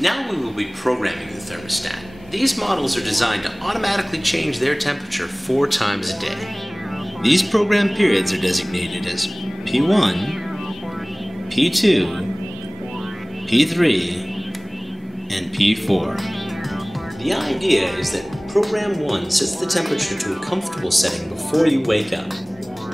Now we will be programming the thermostat. These models are designed to automatically change their temperature four times a day. These program periods are designated as P1, P2, P3, and P4. The idea is that Program 1 sets the temperature to a comfortable setting before you wake up.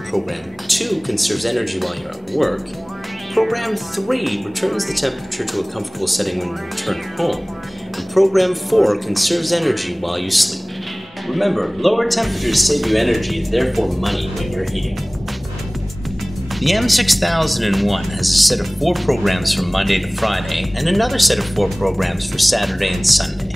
Program 2 conserves energy while you're at work, Program 3 returns the temperature to a comfortable setting when you return home, and Program 4 conserves energy while you sleep. Remember, lower temperatures save you energy and therefore money when you're heating. The M6001 has a set of four programs from Monday to Friday and another set of four programs for Saturday and Sunday.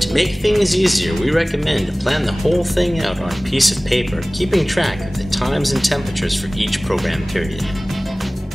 To make things easier, we recommend to plan the whole thing out on a piece of paper, keeping track of the times and temperatures for each program period.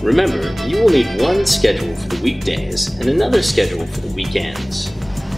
Remember, you will need one schedule for the weekdays and another schedule for the weekends.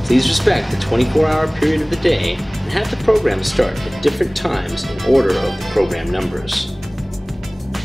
Please respect the 24-hour period of the day and have the program start at different times in order of the program numbers.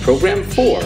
Program 4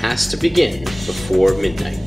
has to begin before midnight.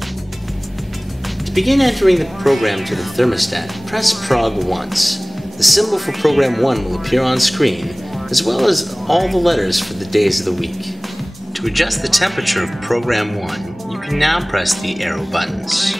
To begin entering the program to the thermostat, press PROG once. The symbol for Program 1 will appear on screen, as well as all the letters for the days of the week. To adjust the temperature of Program 1, you can now press the arrow buttons.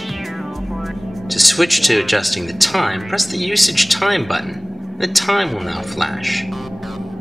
To switch to adjusting the time, press the Usage Time button. The time will now flash.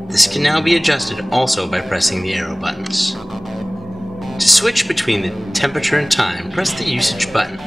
This can now be adjusted also by pressing the arrow buttons. To switch between the temperature and time, press the Usage button.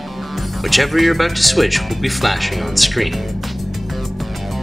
Whichever you're about to switch will be flashing on screen.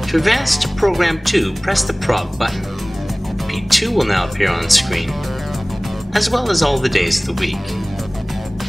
To advance to Program 2, press the Prog button. P2 will now appear on screen, as well as all the days of the week.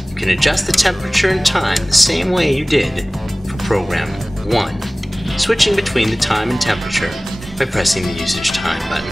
You can adjust the temperature and time the same way you did for program 1, switching between the time and temperature by pressing the usage time button.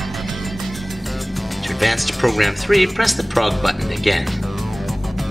To advance to program 3, press the prog button again.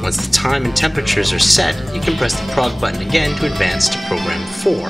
Once the time and temperatures are set, you can press the prog button again to advance to program 4.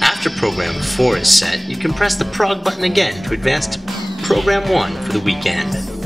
After program 4 is set, you can press the prog button again to advance to program 1 for the weekend.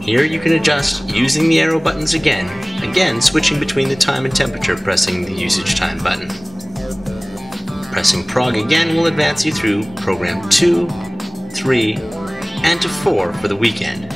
Here you can adjust using the arrow buttons again, again switching between the time and temperature pressing the usage time button. Pressing prog again will advance you through program 2, 3, and to 4 for the weekend.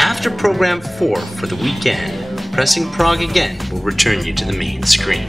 After program 4 for the weekend, pressing prog again will return you to the main screen.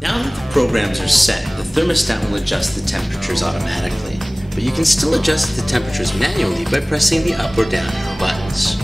Now that the programs are set, the thermostat will adjust the temperatures automatically but you can still adjust the temperatures manually by pressing the up or down arrow buttons.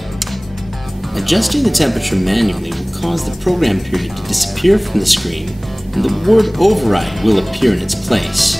Adjusting the temperature manually will cause the program period to disappear from the screen and the word override will appear in its place.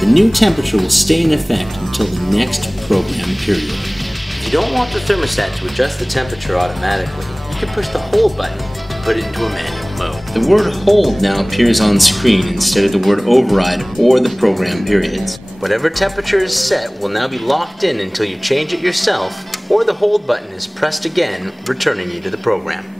The new temperature will stay in effect until the next program period. If you don't want the thermostat to adjust the temperature automatically, you can push the hold button to put it into a manual mode. The word hold now appears on screen instead of the word override or the program periods. Whatever temperature is set will now be locked in until you change it yourself or the hold button is pressed again, returning you to the program.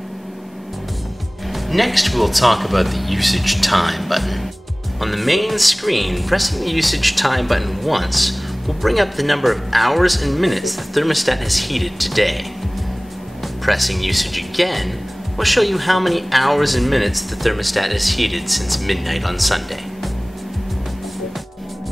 Next we'll talk about the usage time button. On the main screen, pressing the usage time button once will bring up the number of hours and minutes the thermostat has heated today. Pressing usage again will show you how many hours and minutes the thermostat has heated since midnight on Sunday.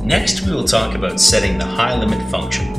Next, we will talk about setting the high limit function.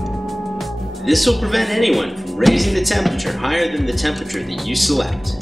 This will prevent anyone from raising the temperature higher than the temperature that you select.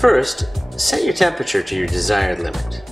First, set your temperature to your desired limit.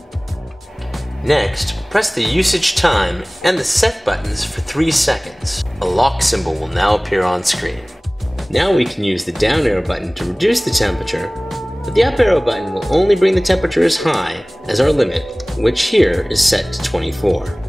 Next, press the usage time and the set buttons for 3 seconds. A lock symbol will now appear on screen. Now we can use the down arrow button to reduce the temperature, but the up arrow button will only bring the temperature as high as our limit, which here is set to 24.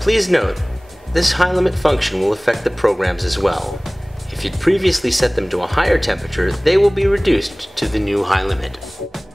Please note, this high limit function will affect the programs as well. If you'd previously set them to a higher temperature, they will be reduced to the new high limit.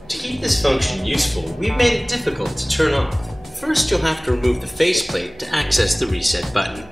To keep this function useful, we've made it difficult to turn off. First, you'll have to remove the faceplate to access the reset button.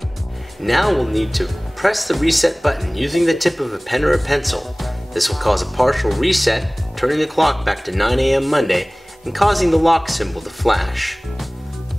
Now we'll need to press the reset button using the tip of a pen or a pencil. This will cause a partial reset, turning the clock back to 9 a.m. Monday and causing the lock symbol to flash.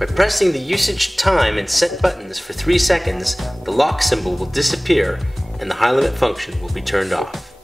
By pressing the usage time and set buttons for 3 seconds, the lock symbol will disappear and the high limit function will be turned off.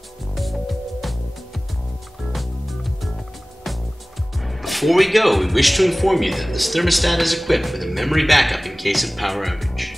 Before we go, we wish to inform you that this thermostat is equipped with a memory backup in case of power outage.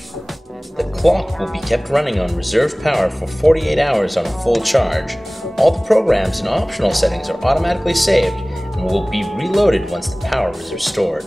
The clock will be kept running on reserve power for 48 hours on a full charge. All the programs and optional settings are automatically saved and will be reloaded once the power is restored.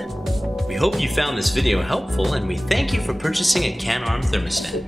We hope you found this video helpful and we thank you for purchasing a CanArm thermostat.